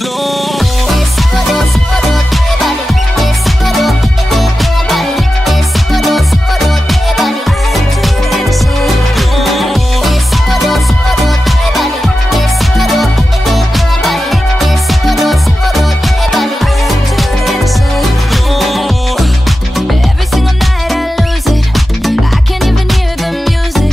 no.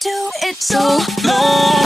do it so solo.